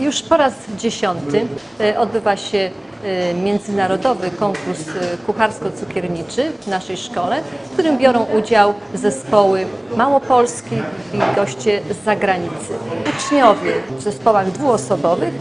Już po raz dziesiąty e, odbywa się e, międzynarodowy konkurs e, kucharsko-cukierniczy w naszej szkole, w którym biorą udział zespoły małopolskie i goście z zagranicy. Uczniowie w zespołach dwuosobowych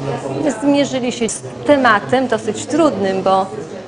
zmierzyli się z tematem dosyć trudnym, bo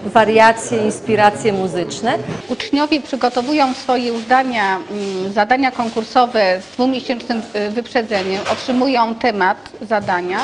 wariacje, inspiracje muzyczne. Uczniowie przygotowują swoje już dania, mm, zadania konkursowe z dwumiesięcznym y, wyprzedzeniem, otrzymują temat zadania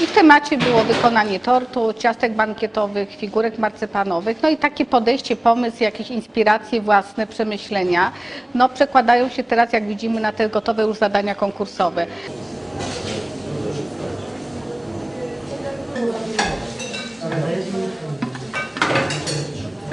i w temacie było wykonanie tortu, ciastek bankietowych, figurek marcepanowych. No i takie podejście, pomysł, jakieś inspiracje własne, przemyślenia, no przekładają się teraz, jak widzimy, na te gotowe już zadania konkursowe.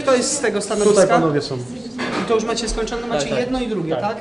Kto jest z tego stanowiska? Tutaj panowie są. I to już macie skończone, macie jedno i drugie, tak?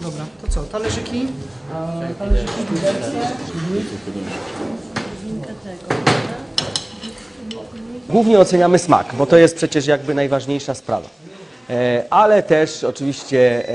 Dobra, to co, talerzyki? A, talerzyki, Głównie oceniamy smak, bo to jest przecież jakby najważniejsza sprawa. E, Ale też oczywiście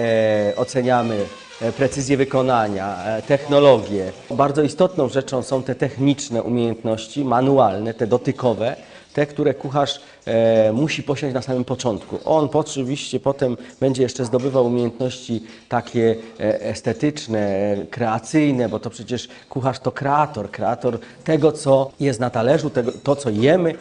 e, oceniamy e, precyzję wykonania, technologię. Bardzo istotną rzeczą są te techniczne umiejętności, manualne, te dotykowe, te, które kucharz e, musi posiąść na samym początku. On oczywiście potem będzie jeszcze zdobywał umiejętności takie e, estetyczne, kreacyjne, bo to przecież kucharz to kreator, kreator tego, co jest na talerzu, tego, to, co jemy.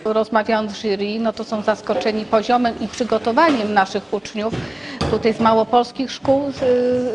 Rozmawiając z jury, no to są zaskoczeni poziomem i przygotowaniem naszych uczniów tutaj z małopolskich szkół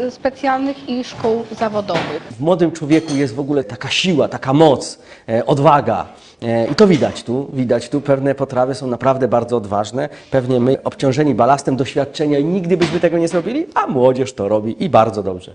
y, specjalnych i szkół zawodowych. W młodym człowieku jest w ogóle taka siła, taka moc, e, odwaga. E, I to widać tu, widać tu. Pewne potrawy są naprawdę bardzo odważne. Pewnie my, obciążeni balastem doświadczenia, nigdy byśmy tego nie zrobili, a młodzież to robi i bardzo dobrze.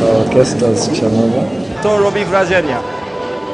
Ta orkiestra sprzęgowa. to robi wrażenie.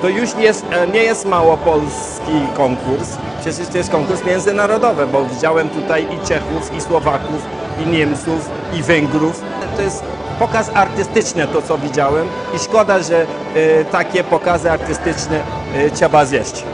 To już nie jest, e, nie jest małopolski konkurs, przecież to jest konkurs międzynarodowy, bo widziałem tutaj i Czechów, i Słowaków, i Niemców, i Węgrów. To jest pokaz artystyczny to, co widziałem i szkoda, że e, takie pokazy artystyczne e, trzeba zjeść.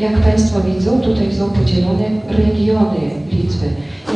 Jak Państwo widzą, tutaj są podzielone regiony Litwy.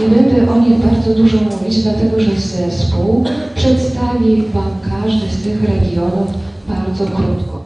Nie będę o nich bardzo dużo mówić, dlatego że zespół przedstawi Wam każdy z tych regionów bardzo krótko.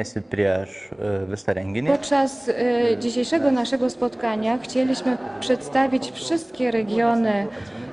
Mėnesį prieš e, visą renginį. Podczas y, dzisiejszego naszego spotkania chcieliśmy przedstawić wszystkie regiony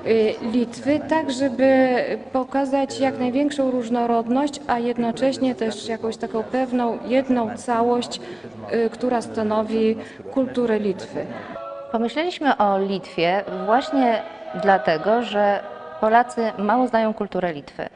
y, Litwy, tak żeby pokazać jak największą różnorodność, a jednocześnie też jakąś taką pewną jedną całość, która stanowi kulturę Litwy. Pomyśleliśmy o Litwie właśnie dlatego, że Polacy mało znają kulturę Litwy.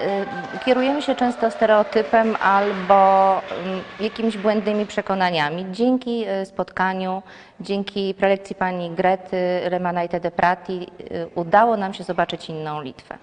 Y, Kierujemy się często stereotypem albo mm, jakimiś błędnymi przekonaniami. Dzięki y, spotkaniu, dzięki prelekcji pani Grety Remanajte de Prati y, udało nam się zobaczyć inną Litwę.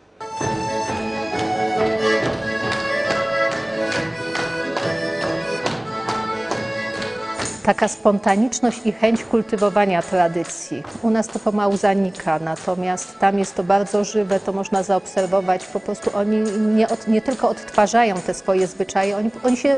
Taka spontaniczność i chęć kultywowania tradycji. U nas to pomału zanika, natomiast tam jest to bardzo żywe, to można zaobserwować. Po prostu oni nie, od, nie tylko odtwarzają te swoje zwyczaje, oni, oni się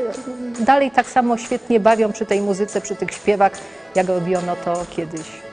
dalej tak samo świetnie bawią przy tej muzyce, przy tych śpiewach, jak robiono to kiedyś.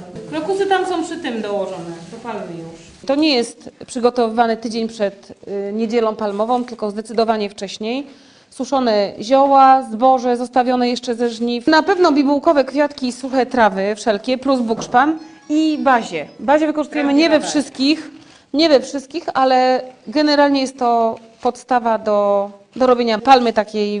Tam są przy tym dołożone, do palmy już. To nie jest przygotowywane tydzień przed y, niedzielą palmową, tylko zdecydowanie wcześniej. Suszone zioła, zboże zostawione jeszcze ze żniw. Na pewno bibułkowe kwiatki i suche trawy wszelkie, plus bukszpan i bazie. Bazie wykorzystujemy nie we wszystkich, nie we wszystkich, ale generalnie jest to podstawa do, do robienia palmy takiej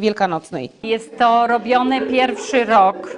wielkanocnej. Jest to robione pierwszy rok,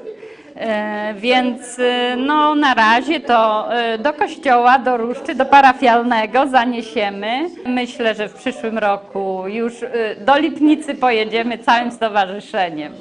więc e, no, na razie to e, do kościoła, do różczy, do parafialnego zaniesiemy. Myślę, że w przyszłym roku już e, do Lipnicy pojedziemy całym stowarzyszeniem.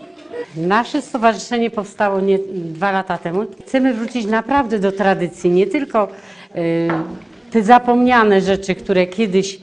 Nasze stowarzyszenie powstało nie, dwa lata temu. Chcemy wrócić naprawdę do tradycji, nie tylko te zapomniane rzeczy, które kiedyś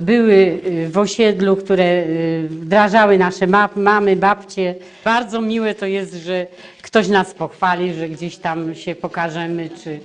były w osiedlu, które wdrażały nasze ma, mamy, babcie. Bardzo miłe to jest, że ktoś nas pochwali, że gdzieś tam się pokażemy, czy y,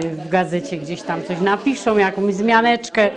w gazecie gdzieś tam coś napiszą, jakąś zmianeczkę.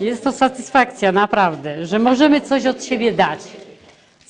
Jest to satysfakcja naprawdę, że możemy coś od siebie dać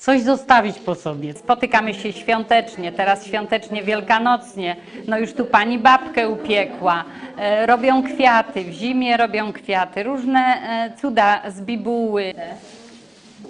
coś zostawić po sobie. Spotykamy się świątecznie, teraz świątecznie, wielkanocnie. No już tu pani babkę upiekła. E, Robią kwiaty, w zimie robią kwiaty, różne e, cuda z bibuły.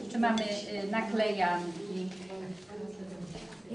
Jeszcze mamy e,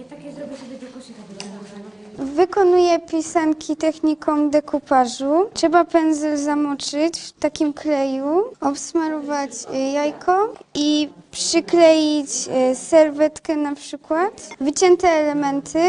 naklejanki. Wykonuję pisanki techniką dekupażu. Trzeba pędzel zamoczyć w takim kleju, obsmarować y, jajko i przykleić y, serwetkę na przykład, wycięte elementy,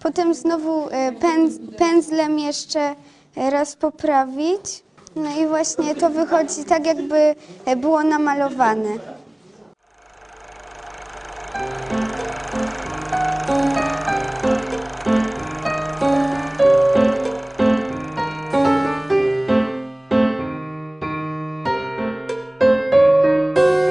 potem znowu pędz, pędzlem jeszcze raz poprawić. No i właśnie to wychodzi tak, jakby było namalowane.